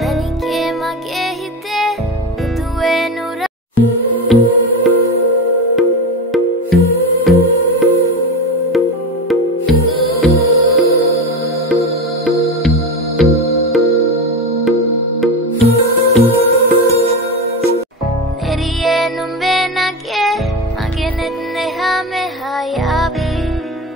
Beni kim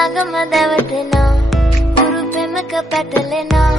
ළඟම දැවටෙනා. උරු පෙමක පැටලෙනා.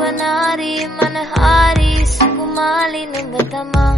වනාරී මනහාරී සුකුමාලි නුඹ තමා.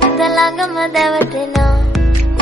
හිත ළඟම දැවටෙනා.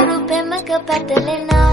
උරු පෙමක පැටලෙනා.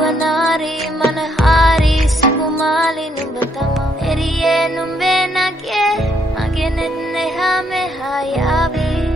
වනාරී මනහාරී සුකුමාලි නුඹ තමා. එරියේ නුඹේ නගේ මගේ නෙත් නෙහා මෙහා යාවේ.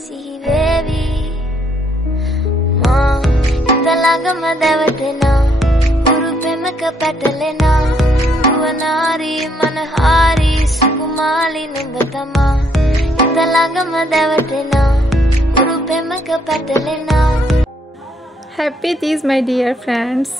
සිහි වේවි මා හිත ළඟම දැවටෙනා. Happy Teej my dear friends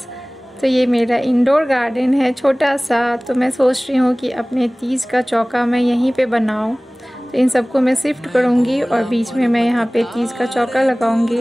तो ये मेरा इंडोर गार्डन है छोटा सा। तो मैं सोच रही हूँ कि अपने तीज का चौका मैं यहीं पे बनाऊँ। तो इन सबको मैं शिफ्ट करूँगी और बीच में मैं यहाँ पे तीज का चौका लगाऊँगी।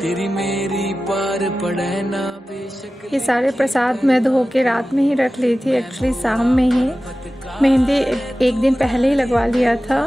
तेरी मेरी पार पड़े ना ये सारे प्रसाद मैं धो के रात में ही रख ली थी एक्चुअली शाम में ही। मेहंदी एक, दिन पहले ही लगवा लिया था।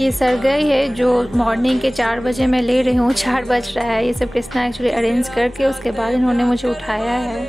ये सरगई है जो मॉर्निंग के चार बजे मैं ले रही हूँ चार बज रहा है। ये सब कृष्णा एक्चुअली अरेंज करके उसके बाद इन्होंने मुझे उठाया है।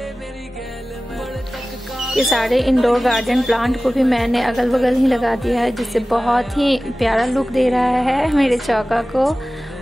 ये सारे इंडोर गार्डन प्लांट को भी मैंने अगल बगल ही लगा दिया है जिससे बहुत ही प्यारा लुक दे रहा है मेरे चौका को।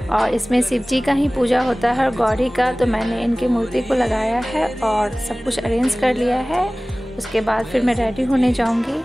और इसमें शिव जी का ही पूजा होता है और गौरी का तो मैंने इनकी मूर्ति को लगाया है और सब कुछ अरेंज कर लिया है। उसके बाद फिर मैं रेडी होने जाऊँगी।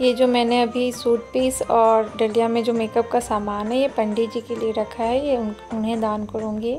ये जो मैंने अभी सूट पीस और डलिया में जो मेकअप का सामान है ये पंडित जी के लिए रखा है ये उन, उन्हें दान करूँगी।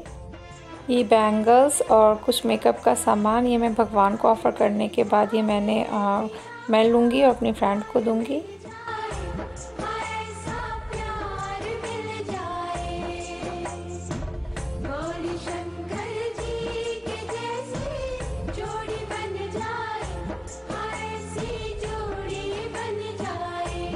ये बैंगल्स और कुछ मेकअप का सामान ये मैं भगवान को ऑफ़र करने के बाद ये मैंने आ, मैं लूँगी और अपनी फ्रेंड को दूँगी।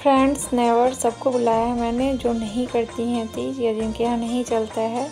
फ्रेंड्स नेवर सबको बुलाया है मैंने, जो नहीं करती हैं तीज या जिनके यहाँ नहीं चलता है।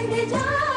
बंद जा